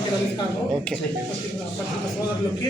అందరికీ నమస్కారం పత్రిక సోదరులకి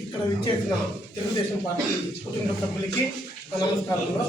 ఇక్కడ విచ్చేసిన తెలుగుదేశం పార్టీ కుటుంబ సభ్యులకి నా నమస్కారంలో.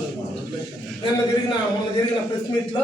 నిన్న జరిగిన మొన్న జరిగిన ప్రెస్ మీట్లో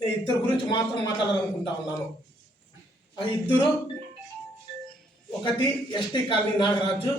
నేను ఇద్దరు గురించి మాత్రం మాట్లాడాలనుకుంటా ఉన్నాను. ఆ ఇద్దరు ఒకటి ఎస్టీ కాలనీ నాగరాజు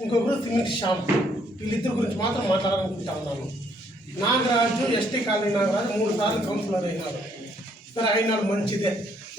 ఇంకొకరు సిమెంట్ శ్యామ్ వీళ్ళిద్దరు గురించి మాత్రం మాట్లాడాలనుకుంటా ఉన్నాను. నాగరాజు ఎస్టీ కాలనీ నాగరాజు మూడు సార్లు కౌన్సిలర్ అయినాడు సరే అయినాడు మంచిదే.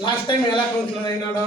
లాస్ట్ టైం ఎలా కౌన్సిలర్ అయినాడో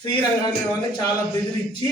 శ్రీరంగాన్ని వాళ్ళని చాలా బెదిరించి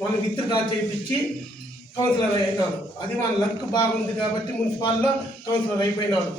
వాళ్ళని విత్డ్రా చేయించి కౌన్సిలర్ అయినాడు. అది వాళ్ళ లక్ బాగుంది కాబట్టి మున్సిపాల్లో కౌన్సిలర్ అయిపోయినాడు.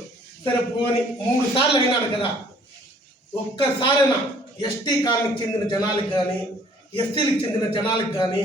సరే పోని మూడు సార్లు అయినాడు కదా. ఒక్కసారైనా ఎస్టీ కాలనీకి చెందిన జనాలకు కానీ ఎస్సీలకు చెందిన జనాలకు కానీ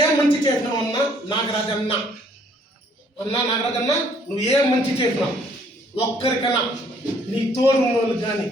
ఏ మంచి చేసినావన్నా నాగరాజన్న? అన్నా నాగరాజన్న నువ్వు ఏ మంచి చేసినావు? ఒక్కరికైనా నీ తోడు వాళ్ళకి కానీ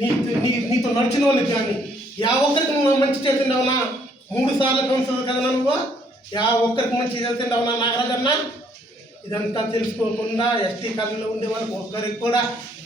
నీ నీ నీతో నడిచిన వాళ్ళకి కానీ యా ఒక్కరికి నువ్వు మంచి చేసిండవునా మూడు సార్లు కౌన్సిలర్ కదా నువ్వు? యా ఒక్కరికి మంచి చేసిండవునా నాగరాజన్న? ఇదంతా తెలుసుకోకుండా ఎస్టీ కాలనీలో ఉండే వాళ్ళకి ఒక్కరికి కూడా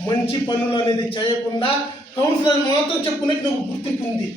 మంచి పనులు అనేది చేయకుండా కౌన్సిలర్ మాత్రం చెప్పుకునేది నువ్వు గుర్తింపు ఉంది.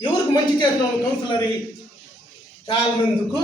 ఎవరికి మంచి చేస్తున్నావు కౌన్సిలర్ చాలామందికు.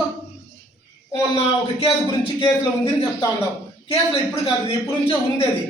మొన్న ఒక కేసు గురించి కేసులో ఉంది అని చెప్తా ఉన్నావు. కేసులో ఇప్పుడు కాదు ఎప్పటి నుంచో ఉంది అది.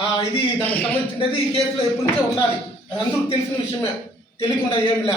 ఇది దానికి సంబంధించినది ఈ కేసులో ఎప్పటి నుంచో ఉండాలి. అది అందరికి తెలిసిన విషయమే. తెలియకుండా ఏం లే.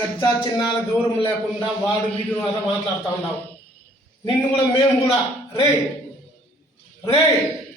పెద్ద చిన్నాల గౌరవం లేకుండా వాడు వీడు అలా మాట్లాడుతూ ఉన్నావు. నిన్ను కూడా మేము కూడా రే రే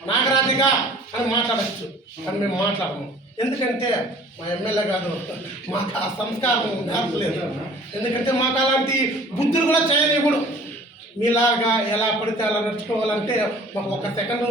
నాగరాజిగా అని మాట్లాడచ్చు. కానీ మేము మాట్లాడము. ఎందుకంటే మా ఎమ్మెల్యే గారు మాకు ఆ సంస్కారం నేర్పలేదు ఎందుకంటే మాకు అలాంటి బుద్ధులు కూడా చేయలేకూడదు మీలాగా ఎలా పడితే అలా నడుచుకోవాలంటే మాకు ఒక సెకండ్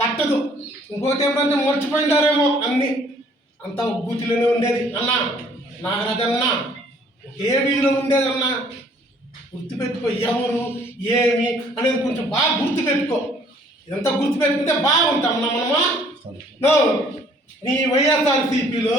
పట్టదు. ఇంకోటి ఏమిటంటే మర్చిపోయిందారేమో అన్నీ. అంతా ఒక బూతిలోనే ఉండేది అన్న. నాగరాజన్న ఏ వీధిలో ఉండేదన్నా గుర్తుపెట్టుకో ఎవరు ఏమి అనేది కొంచెం బాగా గుర్తుపెట్టుకో. ఇదంతా గుర్తుపెట్టుకుంటే బాగుంటాం నా మనమా? నో. నీ వైఎస్ఆర్సీపీలో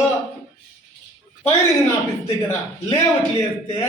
ఫైరింగ్ ఆఫీస్ దగ్గర లేఅవుట్లు వేస్తే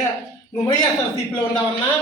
నువ్వు వైఎస్ఆర్సీపీలో ఉన్నావన్నా?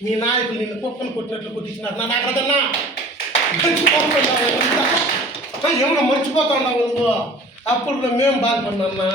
మీ నాయకులు నిన్ను కుక్కను కొట్టినట్లు కొట్టించినారు. నా నాగరదన్నా మర్చిపోతున్నావు ఏమన్నా మర్చిపోతా ఉన్నావు నువ్వు? అప్పుడు మేము బాధపడినా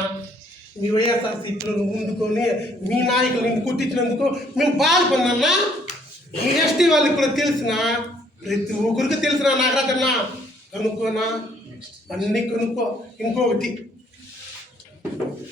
మీ వైఎస్ఆర్సీపీలో నువ్వు ముందుకొని మీ నాయకులు నిన్ను కొట్టించినందుకు మేము బాధపడినా మీ ఎస్టీ వాళ్ళకి కూడా తెలిసిన ప్రతి ఒక్కరికి తెలిసిన నాగరాజన్న కనుక్కోనా? అన్నీ కనుక్కో. ఇంకొకటి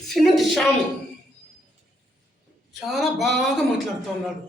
సిమెంట్ శ్యాము చాలా బాగా మాట్లాడుతూ ఉన్నాడు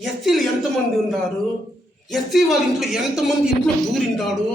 ఎస్సీలు ఎంతమంది ఉన్నారు? ఎస్సీ వాళ్ళ ఇంట్లో ఎంతమంది ఇంట్లో దూరింటాడు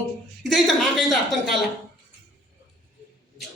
ఇదైతే నాకైతే అర్థం కాలే.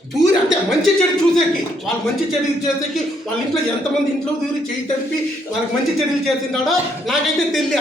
దూరి అంటే మంచి చెడు చూసేకి వాళ్ళు మంచి చెడులు చేసేకి వాళ్ళ ఇంట్లో ఎంతమంది ఇంట్లో దూరి చేయి తడిపి వాళ్ళకి మంచి చెడులు చేసిండాడో నాకైతే తెలియ.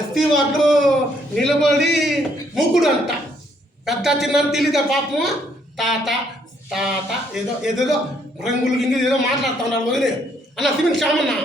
ఎస్సీ వాళ్ళు నిలబడి ముగ్గుడు అంట. పెద్ద చిన్న తెలియదా పాపం? తాత తాత ఏదో ఏదేదో రంగులు గింగులు ఏదో మాట్లాడుతూ ఉన్నాడు వదిలే. అన్న సిమెంట్ క్షామన్నా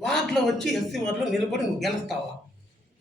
వాటిలో వచ్చి ఎస్సీ వాటిలో నిలబడి నువ్వు గెలుస్తావా?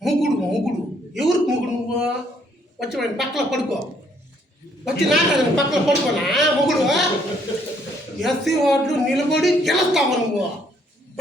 ముగ్గుడు ముగ్గుడు. ఎవరికి ముగ్గుడు నువ్వు? వచ్చి వాడిని పక్కన పడుకో. వచ్చి నాకు పక్కన పడుకోనా? మొగుడు ఎస్సీ వార్డులు నిలబడి గెలుస్తావా నువ్వు?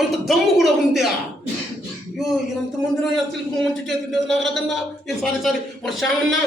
అంత దమ్ము కూడా ఉందా? అయ్యో ఎంతమందిలో ఎస్సీలకు మంచి చేసిండే నాకు రదన్నా ఏ సారీ సారీ. మా శ్యామన్నా?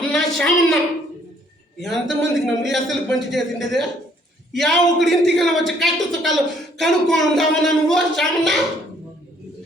అన్నా శ్యామన్నా. ఎంతమందికి నన్ను ఎస్సీలకు మంచి చేసిండేదే యా ఒకటి ఇంటికైనా వచ్చి కష్ట సుఖాలు కనుక్కొని నువ్వు శ్యామన్న.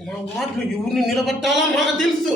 మా వాటిలో ఎవరిని నిలబెట్టాలో మాకు తెలుసు.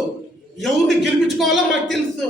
ఎవరిని గెలిపించుకోవాలో మాకు తెలుసు.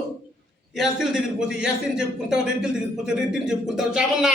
ఎస్సీలు దిగిపోతే ఎస్సీని చెప్పుకుంటావు రెడ్డిలు దిగిపోతే రెడ్డిని చెప్పుకుంటావు చామన్నా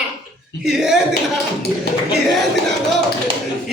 ఏది నాకు ఏది నాకు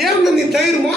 ఏముంది నీ ధైర్యమా?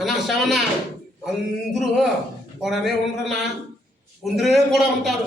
అన్నా శవన్న అందరూ కూడానే ఉండరన్నా. ఉందరే కూడా ఉంటారు.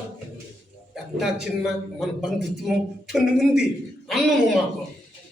పెద్ద చిన్న మన బంధుత్వం కొన్ని ఉంది. అన్నము మాకు.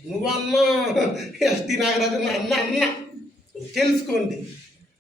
నువ్వు అన్న ఎస్టీ నాగరాజు అన్న అన్న అన్న. తెలుసుకోండి.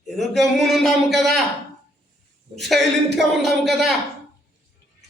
ఏదో గమ్మున ఉన్నాము కదా. సైలెంట్గా ఉన్నాము కదా.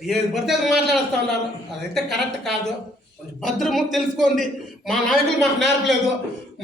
ఏది పడితే అది మాట్లాడుతూ ఉన్నారు అదైతే కరెక్ట్ కాదు. కొంచెం భద్రము తెలుసుకోండి. మా నాయకులు మాకు నేర్పలేదు.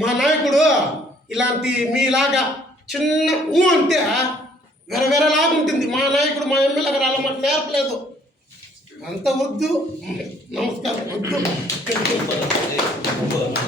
మా నాయకుడు ఇలాంటి మీలాగా చిన్న ఊ అంటే వెరవెరలాగా ఉంటుంది మా నాయకుడు మా ఎమ్మెల్యే గారు అలా మాకు నేర్పలేదు. అంత వద్దు. నమస్కారం. వద్దు.